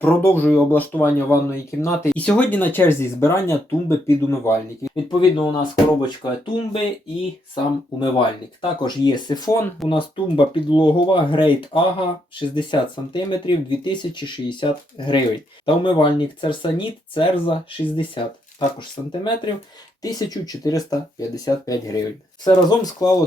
Продовжую облаштування ванної кімнати. І сьогодні на черзі збирання тумби під умивальник. Відповідно, у нас коробочка тумби і сам умивальник. Також є сифон. У нас тумба підлогова Great Aga 60 см 2060 гривень. Та умивальник Церсаніт Церза 60 також сантиметрів 1455 гривень. Все разом склало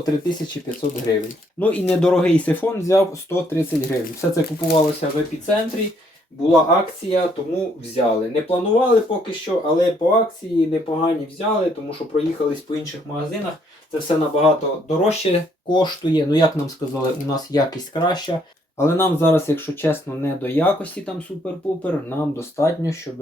3500 гривень. Ну і недорогий сифон взяв 130 гривень. Все це купувалося в епіцентрі. Була акція, тому взяли. Не планували поки що, але по акції непогані взяли, тому що проїхались по інших магазинах. Це все набагато дорожче коштує. Ну, як нам сказали, у нас якість краща. Але нам зараз, якщо чесно, не до якості там супер-пупер, нам достатньо, щоб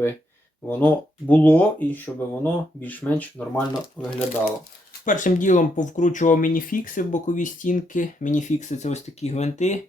воно було і щоб воно більш-менш нормально виглядало. Першим ділом повкручував мініфікси в бокові стінки. Мініфікси це ось такі гвинти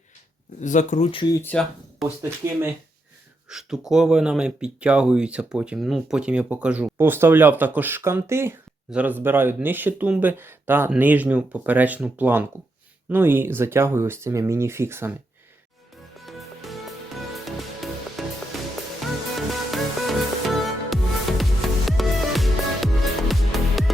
закручуються ось такими штуковинами, підтягуються потім. Ну, потім я покажу. Повставляв також шканти. Зараз збираю нижче тумби та нижню поперечну планку. Ну і затягую ось цими мініфіксами.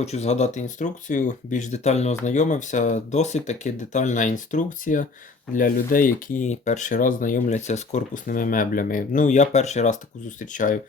Хочу згадати інструкцію, більш детально ознайомився. Досить таки детальна інструкція для людей, які перший раз знайомляться з корпусними меблями. Ну, я перший раз таку зустрічаю.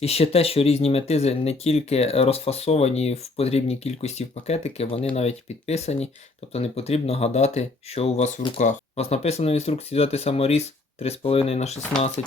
І ще те, що різні метизи не тільки розфасовані в потрібній кількості в пакетики, вони навіть підписані, тобто не потрібно гадати, що у вас в руках. У вас написано в інструкції взяти саморіз 3,5 на 16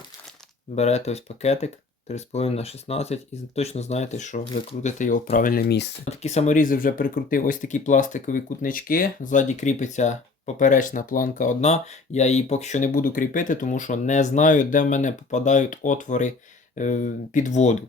берете ось пакетик. 3,5 на 16 і точно знаєте, що ви крутите його в правильне місце. Такі саморізи вже прикрутив ось такі пластикові кутнички. Ззаді кріпиться поперечна планка одна. Я її поки що не буду кріпити, тому що не знаю, де в мене попадають отвори е, під воду.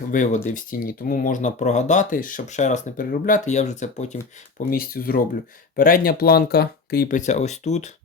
Виводи в стіні, тому можна прогадати, щоб ще раз не переробляти, я вже це потім по місцю зроблю. Передня планка кріпиться ось тут.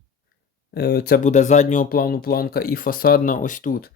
Е, Це буде заднього плану планка і фасадна ось тут.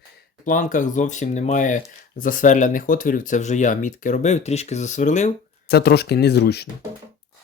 Планках зовсім немає засверляних отворів, це вже я мітки робив, трішки засверлив. Це трошки незручно.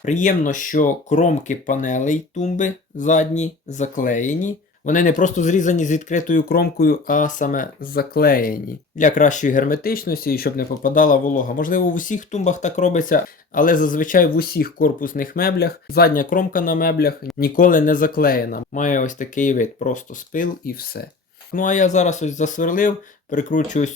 Приємно, що кромки панелей тумби задні заклеєні. Вони не просто зрізані з відкритою кромкою, а саме заклеєні для кращої герметичності і щоб не попадала волога. Можливо, в усіх тумбах так робиться, але зазвичай в усіх корпусних меблях задня кромка на меблях ніколи не заклеєна. Має ось такий вид, просто спил і все. Ну а я зараз ось засверлив, прикручую ось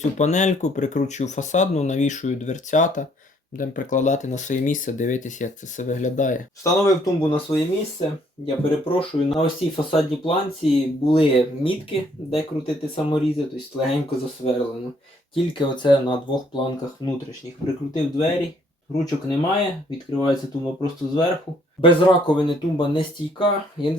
цю панельку, прикручую фасадну, навішую дверцята. Будемо прикладати на своє місце, дивитися, як це все виглядає. Встановив тумбу на своє місце. Я перепрошую, на ось цій фасадній планці були мітки, де крутити саморізи, тобто легенько засверлено. Тільки оце на двох планках внутрішніх. Прикрутив двері, ручок немає, відкривається тумба просто зверху. Без раковини тумба не стійка. Я не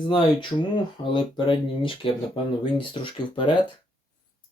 знаю чому, але передні ніжки я б напевно виніс трошки вперед.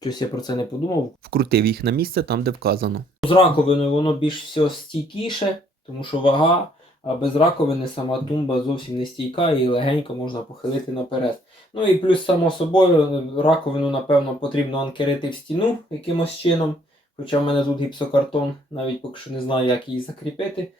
Щось я про це не подумав. Вкрутив їх на місце там, де вказано. З раковиною воно більш всього стійкіше, тому що вага, а без раковини сама тумба зовсім не стійка і легенько можна похилити наперед. Ну і плюс, само собою, раковину, напевно, потрібно анкерити в стіну якимось чином. Хоча в мене тут гіпсокартон, навіть поки що не знаю, як її закріпити,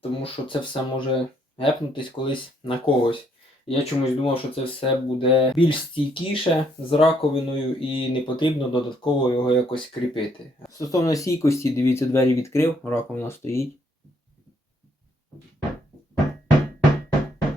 тому що це все може гепнутись колись на когось. Я чомусь думав, що це все буде більш стійкіше з раковиною і не потрібно додатково його якось кріпити. Стосовно стійкості, дивіться, двері відкрив, раковина стоїть.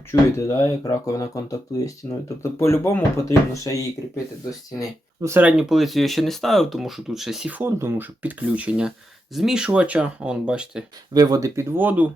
Чуєте, да, як раковина контактує стіною. Тобто, по-любому потрібно ще її кріпити до стіни. Ну, середню полицю я ще не ставив, тому що тут ще сіфон, тому що підключення змішувача. Он, бачите, виводи під воду.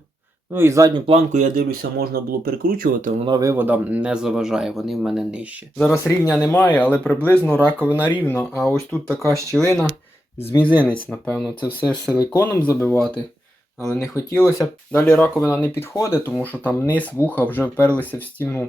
Ну і задню планку, я дивлюся, можна було прикручувати, вона виводам не заважає, вони в мене нижче. Зараз рівня немає, але приблизно раковина рівно. А ось тут така щілина з мізинець, напевно. Це все силиконом забивати. Але не хотілося. Далі раковина не підходить, тому що там низ вуха вже вперлися в стіну.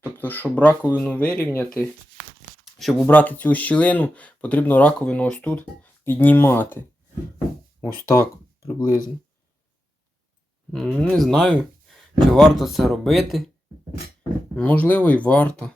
Тобто, щоб раковину вирівняти, щоб убрати цю щілину, потрібно раковину ось тут піднімати. Ось так приблизно. Не знаю, чи варто це робити. Можливо, і варто.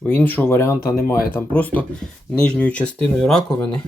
Бо іншого варіанта немає. Там просто нижньою частиною раковини.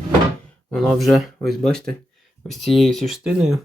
Вона вже, ось бачите, ось цією частиною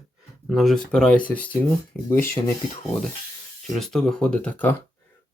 Вона вже вспирається в стіну і ближче не підходить. Через то виходить така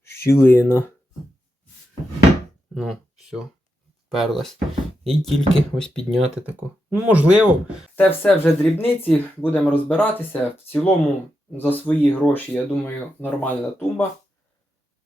щілина. Ну, все, вперлась. І тільки ось підняти таку. Ну, можливо. Це все вже дрібниці, будемо розбиратися. В цілому, за свої гроші, я думаю, нормальна тумба.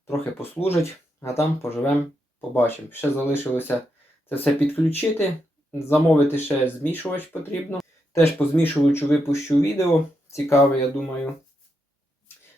Трохи послужить, а там поживемо, побачимо. Ще залишилося це все підключити. Замовити ще змішувач потрібно. Теж по змішувачу випущу відео. Цікаве, я думаю.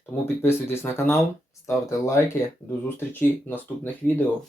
Тому підписуйтесь на канал, ставте лайки. До зустрічі в наступних відео.